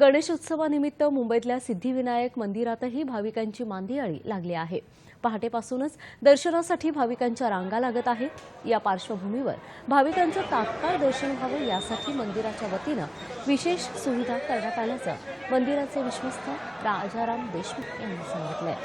गणेशोत्सवानिमित्त मुंबईतल्या सिद्धिविनायक मंदिरातही भाविकांची मांदियाळी लागली आहे. पहाटेपासूनच दर्शनासाठी भाविकांच्या रांगा लागत आहेत. या पार्श्वभूमीवर भाविकांचं तात्काळ दर्शन व्हावं यासाठी मंदिराच्या वतीनं विशेष सुविधा करण्यात आल्याचं मंदिराचे विश्वस्त राजाराम देशमुख यांनी सांगितलंय.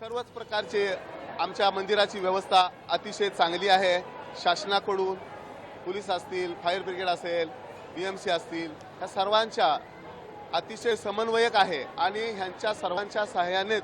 सर्वच प्रकारचे आमच्या मंदिराची व्यवस्था अतिशय चांगली आहे. शासनाकडून पोलीस असतील फायर ब्रिगेड असेल बी एम सी असतील ह्या सर्वांच्या अतिशय समन्वयक आहे आणि ह्यांच्या सर्वांच्या सहाय्यानेच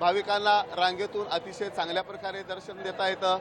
भाविकांना रांगेतून अतिशय चांगल्या प्रकारे दर्शन देता येतं.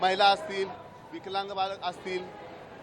महिला असतील विकलांग बालक असतील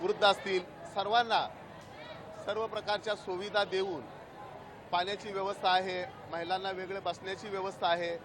वृद्ध असतील सर्वांना सर्व प्रकारच्या सुविधा देऊन पाण्याची व्यवस्था आहे महिलांना वेगळे बसण्याची व्यवस्था आहे.